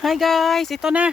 Hi guys, ito na.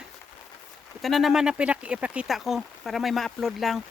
Ito na naman na pinaki- ipakita ko para may ma-upload lang.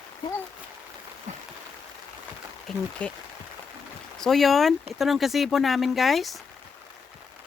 Ingke. So yon, ito ng gazebo namin guys.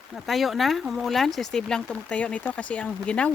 Natayo na, umuulan. Si Steve lang tumutayo nito kasi ang ginaw.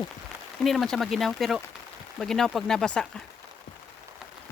Hindi naman siya maginaw pero maginaw pag nabasa ka.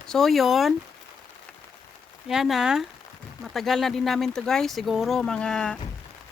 So yon. Yan na. Matagal na din namin to guys. Siguro mga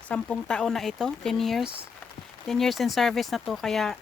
sampung taon na ito. 10 years. 10 years in service na to kaya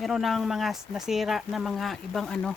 meron ng mga nasira na mga ibang ano.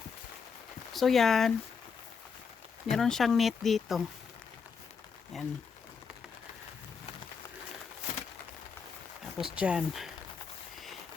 So yan. Meron siyang net dito. Yan. Tapos dyan.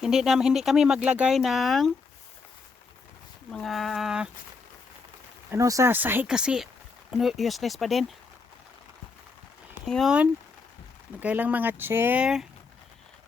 Hindi, na, hindi kami maglagay ng mga ano sa sahig kasi ano, useless pa din. Yun. Lagay lang mga chair.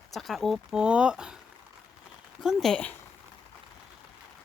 Tsaka upo. Konti.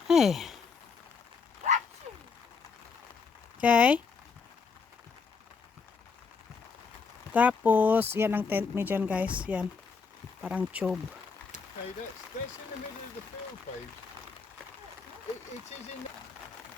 Hey. Okay. Tapos, yan ang tent ni dyan guys. Yan. Parang tube. Okay, that's that's in the middle of the field, babes. It, it is in.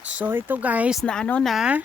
So, ito guys, na ano na.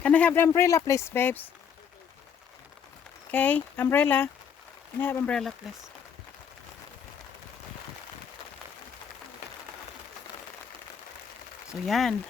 Can I have the umbrella please, babes? Okay, umbrella. Can I have umbrella please? So, yan.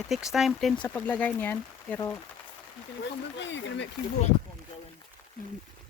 It takes time din sa paglagay niyan. Pero,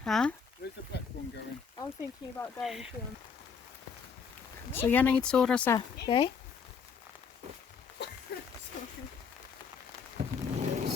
ha? Where's the platform going? I'm thinking about going to So, yan ang itsura sa, okay?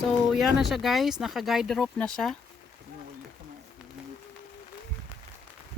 So, yan na siya guys. Naka-guide rope na siya.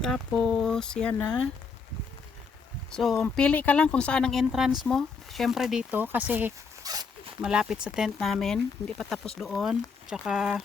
Tapos, yan na. So, pili ka lang kung saan ang entrance mo. Siyempre dito kasi malapit sa tent namin. Hindi pa tapos doon. Tsaka,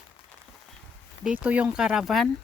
dito yung caravan.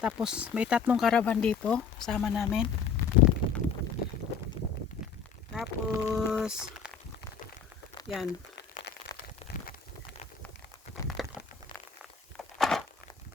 Tapos, may tatlong caravan dito. Kasama namin. Tapos, yan.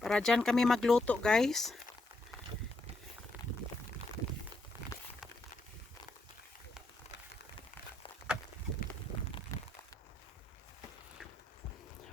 Para dyan kami magluto guys.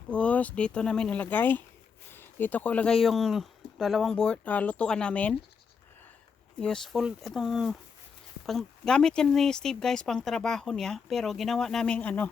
Tapos, dito namin ilagay. Dito ko ilagay yung dalawang board, ah, lutuan namin. Useful itong pang, gamit yan ni Steve guys pang trabaho niya. Pero ginawa namin ano,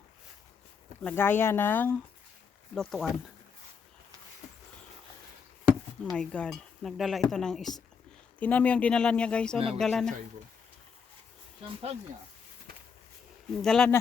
lagaya ng lutuan. Oh my God. Nagdala ito ng is... Tingnan mo yung dinala niya guys. Oh, nagdala na. Champagne. Dala na.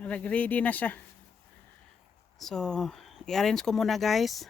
Nag-ready na siya. So, i-arrange ko muna guys.